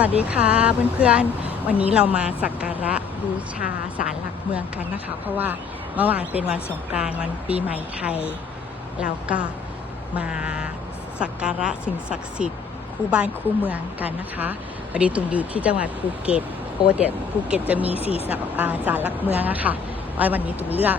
วัสดีค่ะเพื่อนๆ วันนี้เรามาสักการะบูชาศาลหลักเมืองกันนะคะ เพราะว่าเมื่อวานเป็นวันสงกรานต์วันปีใหม่ไทย เราก็มาสักการะสิ่งศักดิ์สิทธิ์คู่บ้านคู่เมืองกันนะคะพอดีตุงอยู่ที่จังหวัดภูเก็ตโอเดี๋ยวภูเก็ตจะมีสี่ศาลหลักเมืองอะคะว่าวันนี้ตุงเลือก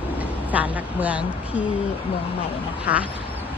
ศาลหลักเมืองที่เมืองใหม่นะคะ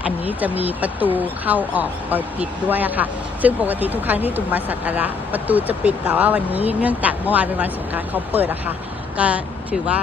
อันนี้จะมีประตูเข้าออกเปิดปิดด้วยอะค่ะ ซึ่งปกติทุกครั้งที่ตุงมาสักการะประตูจะปิดแต่ว่าวันนี้เนื่องจากเมื่อวานเป็นวันสงการเขาเปิดอะค่ะ ก็ถือว่า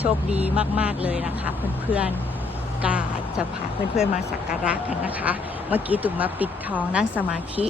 โชคดีมากๆเลยนะคะ เพื่อนๆก็จะพาเพื่อนๆมาสักการะกันนะคะ เมื่อกี้ตุงมาปิดทองนั่งสมาธิ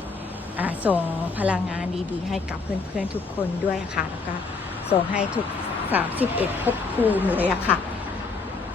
ส่งพลังงานดีๆ ให้กับเพื่อนๆทุกคนด้วยะค่ะแล้วก็ส่งให้ทุก 31ภพภูมิเลยอะค่ะ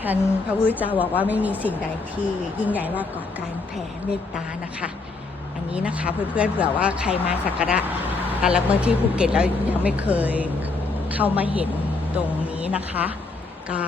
ท่านพระพุทธเจ้าบอกว่าไม่มีสิ่งใดที่ยิ่งใหญ่มากกว่าการแผ่เมตตานะคะ อันนี้นะคะเพื่อนๆเผื่อว่าใครมาสักการะการรับเมื่อที่ภูเก็ตแล้วยังไม่เคยเข้ามาเห็นตรงนี้นะคะ ก็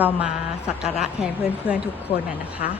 ก็มาสักการะแทนเพื่อนๆทุกคนนะคะ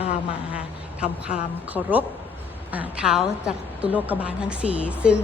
ก็มาทำความเคารพเท้าจากตุโลกบาลทั้งสี่ซึ่ง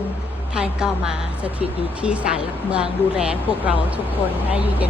ท่านก็มาสถิตอยู่ที่ศาลหลักเมืองดูแลพวกเราทุกคนให้อยู่เย็น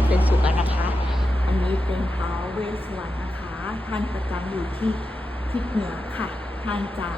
เป็นเท้าวเวสสวรรณนะคะ ท่านประจำอยู่ที่ทิศเหนือค่ะ ท่านจะ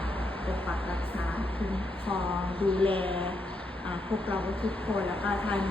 ปกปักรักษาคุ้มครองดูแลพวกเราทุกคนแล้วก็ท่าน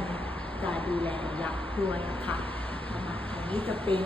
จะดูแลยักษ์ด้วยนะคะสำหรับทางนี้จะเป็น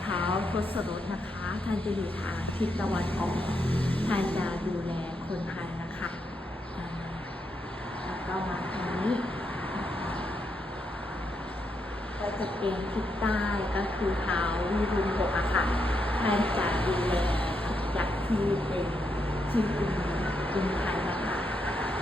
เท้าวทศรถนะคะ ท่านจะอยู่ทางทิศตะวันออก ท่านจะดูแลคนไทยนะคะแล้วก็มาทางนี้ ก็ จะเป็นทิศใต้ก็คือเท้าวิรุณบกอะค่ะท่านจะดูแลยักษ์ที่เป็นชื่อคุณคุณไทยนะคะ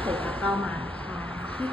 เสร็จแล้วก็มาทางทิศ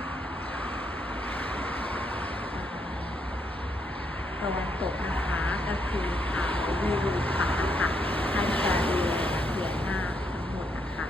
ตะวันตกนะคะก็คือเท้าวิรุณค่ะค่ะท่านจะดูแลเหรียหน้าทั้งหมดนะคะ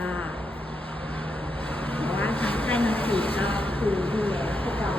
ก็เพราะว่าทั้งค่ายนังสีก็คือดูแลพวกเรา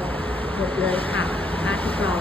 หมดเลยค่ะ ว่าพวกเรา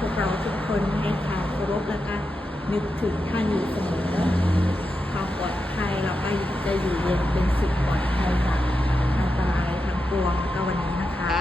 พวกเราทุกคนให้ความเคารพแล้วก็นึกถึงท่านอยู่เสมอความปลอดภัยเราก็จะอยู่เย็นเป็นสุขปลอดภัยจากอันตรายทั้งปวงก็วันนี้นะคะ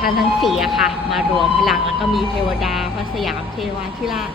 ท่านทั้งสี่อะค่ะ มารวมพลังแล้วก็มีเทวดาพระสยามเทวาธิราช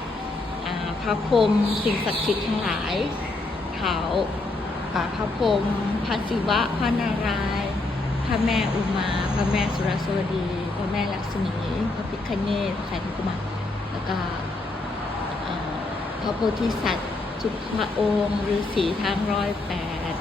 พระพรหมสิ่งศักดิ์สิทธิ์ทั้งหลายเท้าพระพรหมพระศิวะพระนาราย ระแม่อุมา พระแม่สุรสวดี พระแม่ลักษมี พระพิฆเนศพระไข่ทุกุมาแล้วก็พระโพธิสัตว์จุพระองค์ฤาษีทั้งร้อยแปด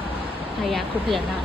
พญาครุพญานา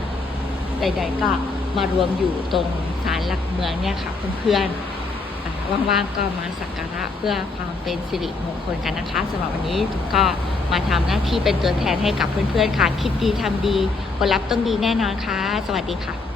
ใด ๆ ก็มารวมอยู่ตรงศาลหลักเมืองเนี่ยค่ะเพื่อนๆว่างๆก็มาสักการะเพื่อความเป็นสิริมงคลกันนะคะสำหรับวันนี้ก็มาทำหน้าที่เป็นตัวแทนให้กับเพื่อนๆค่ะ คิดดีทำดีผลลัพธ์ต้องดีแน่นอนค่ะ สวัสดีค่ะ